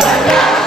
Bala